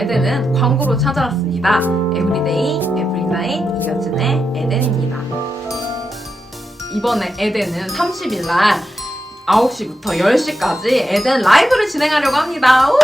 에덴은 광고로 찾아왔습니다. 에브리데이, 에브리나잇, 이어진의 에덴입니다. 이번에 에덴은 30일 날 9시부터 10시까지 에덴 라이브를 진행하려고 합니다. 우!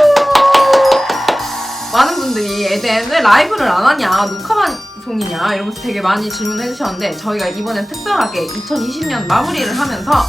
많은 분들이 에덴 왜 라이브를 안 하냐, 녹화 방송이냐 이러면서 되게 많이 질문해 주셨는데 저희가 이번엔 특별하게 2020년 마무리를 하면서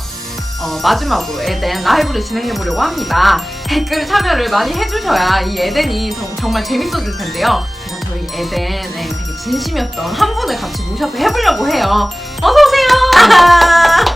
어, 마지막으로 에덴 라이브를 진행해 보려고 합니다. 댓글 참여를 많이 해주셔야 이 에덴이 정- 정말 재밌어질 텐데요. 제가 저희 에덴에 되게 진심이었던 한 분을 같이 모셔서 해보려고 해요. 어서 오세요.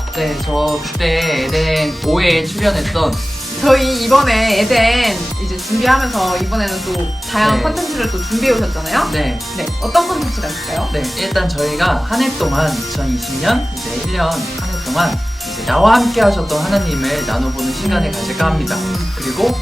네, 저 그때 에덴 5회에 출연했던 저희 이번에 에덴 이제 준비하면서 이번에는 또 다양한 네. 컨텐츠를 또 준비해 오셨잖아요. 네, 네, 어떤 컨텐츠가 있을까요? 네 일단 저희가 한 해 동안 2020년 이제 1년 한 해 동안 이제 나와 함께 하셨던 하나님을 나눠보는 시간을 음. 가질까 합니다. 그리고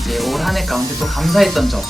이제 올 한 해 가운데 또 감사했던 점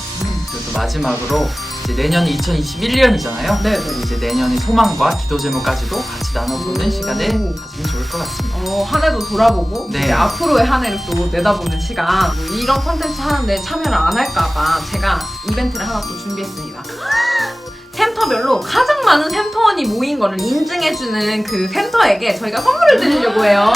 그리고 또 마지막으로 이제 내년이 2021년이잖아요. 네, 네. 이제 내년의 소망과 기도 제목까지도 같이 나눠보는 오. 시간을 가지면 좋을 것 같습니다. 어, 한 해도 돌아보고 네. 이제 앞으로의 한 해를 또 내다보는 시간 뭐 이런 컨텐츠 하는데 참여를 안 할까봐 제가 이벤트를 하나 또 준비했습니다 센터별로 가장 많은 센터원이 모인 거를 인증해주는 그 센터에게 저희가 선물을 드리려고 해요.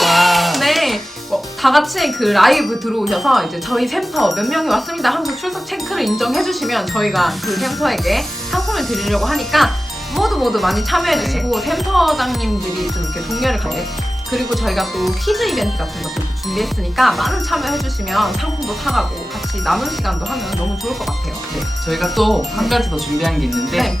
와. 네, 뭐, 다 같이 그 라이브 들어오셔서 이제 저희 센터 몇 명이 왔습니다. 하면서 출석 체크를 인정해주시면 저희가 그 센터에게 상품을 드리려고 하니까 모두 모두 많이 참여해주시고 센터장님들이 좀 이렇게 동료를 가게 그리고 저희가 또 퀴즈 이벤트 같은 것도 또 준비했으니까 많은 참여해주시면 상품도 사가고 같이 나눈 시간도 하면 너무 좋을 것 같아요. 네, 저희가 또 한 가지 더 준비한 게 있는데 네.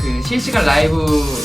그 실시간 라이브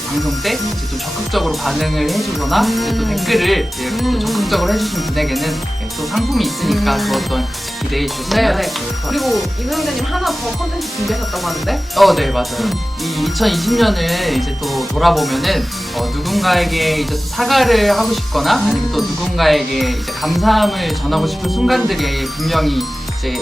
방송 때 이제 좀 적극적으로 반응을 해주거나 음. 이제 또 댓글을 이렇게 또 음. 적극적으로 해주신 분에게는 네, 또 상품이 있으니까 음. 그것도 같이 기대해 주시면 네, 네. 좋을 것 같아요. 그리고 이노영자님 하나 더 컨텐츠 준비하셨다고 하는데 어, 네, 맞아요. 음. 이 2020년을 이제 또 돌아보면은 어, 누군가에게 이제 또 사과를 하고 싶거나 아니면 또 음. 누군가에게 이제 감사함을 전하고 싶은 오. 순간들이 분명히 이제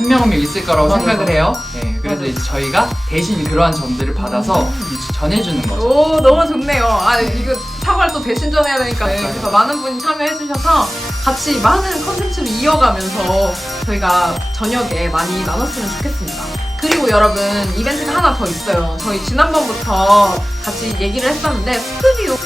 한 명 한 명 있을 거라고. 생각을 해요. 네, 그래서 맞아요. 이제 저희가 대신 그러한 점들을 받아서 음. 전해주는 거죠. 오 너무 좋네요. 아 이거 사과를 또 대신 전해야 되니까 맞아요. 그래서 많은 분이 참여해주셔서 같이 많은 컨텐츠를 이어가면서 저희가 저녁에 많이 나눴으면 좋겠습니다. 그리고 여러분 이벤트가 하나 더 있어요. 저희 지난번부터 같이 얘기를 했었는데 스튜디오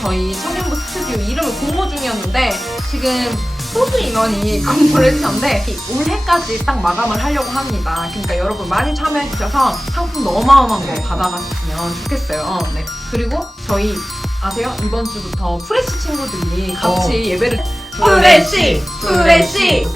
저희 청년부 스튜디오 이름을 공모 중이었는데 지금 소수 인원이 공모를 해주셨는데 올해까지 딱 마감을 하려고 합니다. 그러니까 여러분 많이 참여해주셔서 상품도 어마어마한 거 네. 받아갔으면 좋겠어요. 네. 그리고 저희 아세요? 이번 주부터 프레시 친구들이 같이 어. 예배를 프레시! 프레시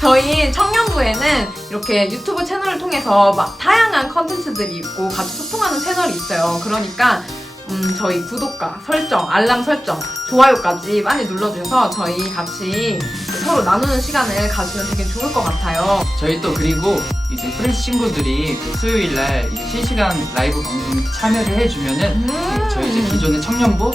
저희 청년부에는 이렇게 유튜브 채널을 통해서 막 다양한 컨텐츠들이 있고 같이 소통하는 채널이 있어요. 그러니까 음, 저희 구독과 설정, 알람 설정, 좋아요까지 많이 눌러주셔서 저희 같이 서로 나누는 시간을 가지면 되게 좋을 것 같아요. 저희 또 그리고 이제 프레시 친구들이 그 수요일 날 이 실시간 라이브 방송에 참여를 해주면은 음. 저희 이제 기존의 청년부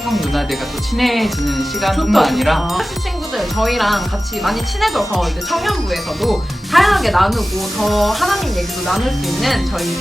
형 누나들과 또 친해지는 시간뿐만 아니라 프레시 친구들 저희랑 같이 많이 친해져서 이제 청년부에서도 다양하게 나누고 더 하나님 얘기도 나눌 수 있는 저희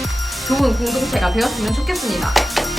좋은 공동체가 되었으면 좋겠습니다.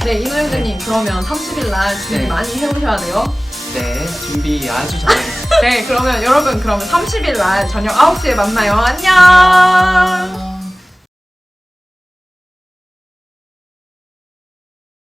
네, 이노영자님 그러면 30일 날 준비 네. 많이 해오셔야 돼요. 네 준비 아주 잘하겠습니다. 네, 그러면 여러분 그러면 30일 날 저녁 9시에 만나요. 안녕.